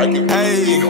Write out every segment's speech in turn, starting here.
Hey,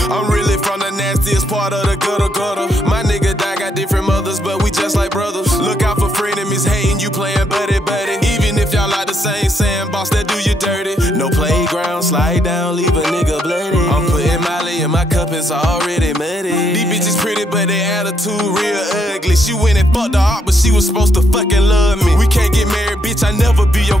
I'm really from the nastiest part of the gutter gutter. My nigga die got different mothers, but we just like brothers. Look out for frenemies hating you playing buddy buddy. Even if y'all like the same sandbox that do you dirty. No playground, slide down, leave a nigga bloody. I'm putting Molly in my cup, it's already muddy. These bitches pretty, but they attitude real She went and fucked the art, but she was supposed to fucking love me. We can't get married, bitch, I never be your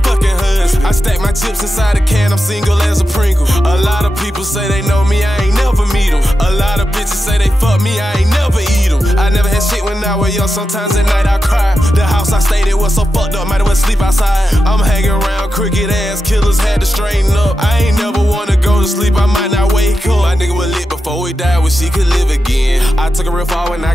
fucking husband. I stack my chips inside a can, I'm single as a Pringle. A lot of people say they know me, I ain't never meet them. A lot of bitches say they fuck me, I ain't never eat them. I never had shit when I was young, sometimes at night I cry. The house I stayed in was so fucked up, might as well sleep outside. I'm hanging around crooked ass killers, had to straighten up. I ain't never wanna go to sleep, I might not wake up. My nigga was lit before he died, wish he could live again. I took a real fall when I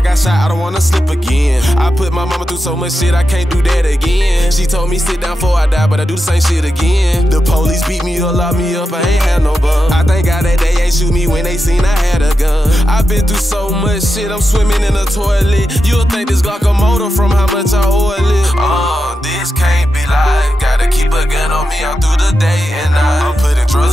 got shot, I don't wanna slip again. I put my mama through so much shit, I can't do that again. She told me sit down before I die, but I do the same shit again. The police beat me up, lock me up, I ain't had no bum. I thank God that they ain't shoot me when they seen I had a gun. I've been through so much shit, I'm swimming in a toilet. You'll think this Glock a motor from how much I oil it. Uh, this can't be like, gotta keep a gun on me all through the day and night. I'm putting drugs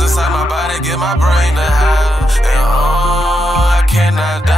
inside my body, get my brain to high. And uh, I cannot die.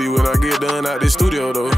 Be when I get done out this studio though.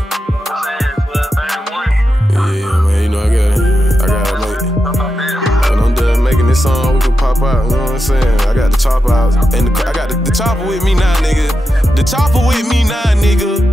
Yeah, man, you know I gotta, I gotta make. When I'm done making this song, we can pop out. You know what I'm saying? I got the chopper out, and the, I got the, the chopper with me now, nigga. The chopper with me now, nigga.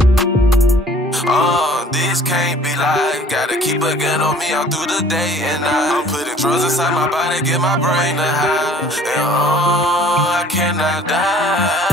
Uh, this can't be like Gotta keep a gun on me all through the day and night I'm putting drugs inside my body, get my brain to high And uh, I cannot die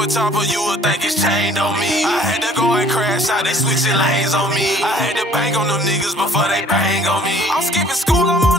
A chopper, you would think it's chained on me. I had to go and crash out, they switching lanes on me. I had to bang on them niggas before they bang on me. I'm skipping school, I'm